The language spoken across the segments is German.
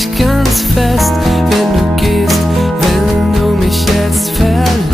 dich ganz fest, wenn du gehst, wenn du mich jetzt verlässt.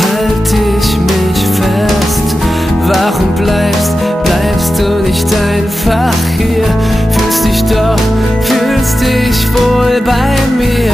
Halt ich mich fest, warum bleibst, bleibst du nicht einfach hier? Fühlst dich doch, fühlst dich wohl bei mir.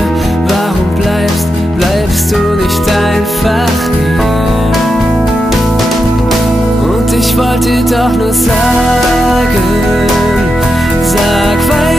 Warum bleibst, bleibst du nicht einfach hier? Und ich wollte doch nur sagen, Sag, weil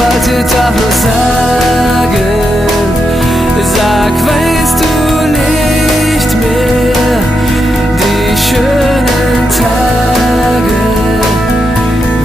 wollte doch nur sagen, sag, weißt du nicht mehr die schönen Tage,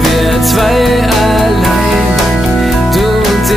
wir zwei allein, du und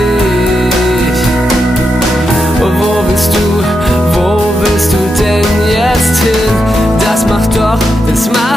ich. Und wo willst du, wo willst du denn jetzt hin? Das macht doch, das macht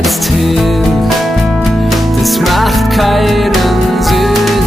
jetzt hin? Das macht keinen Sinn.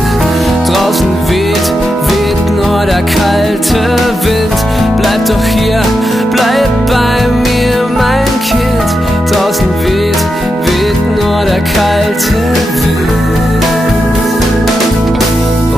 Draußen weht, weht nur der kalte Wind. Bleib doch hier, bleib bei mir, mein Kind. Draußen weht, weht nur der kalte Wind.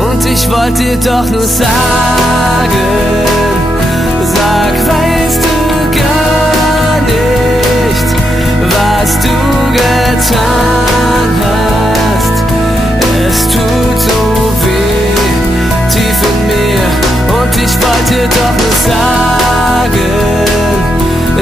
Und ich wollte dir doch nur sagen,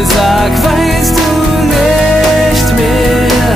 sag, weißt du nicht mehr,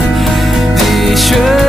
die schönen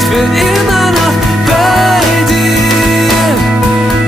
Ich bin immer noch bei dir.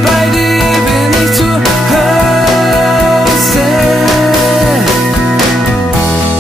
Bei dir bin ich zu Hause.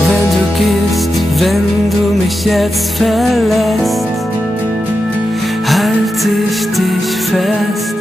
Wenn du gehst, wenn du mich jetzt verlässt, halt ich dich fest.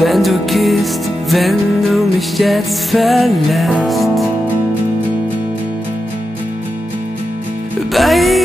Wenn du gehst, wenn du mich jetzt verlässt. Bei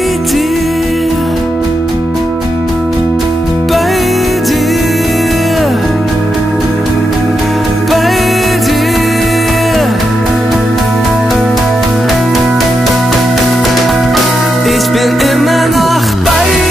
Ich bin immer noch bei dir.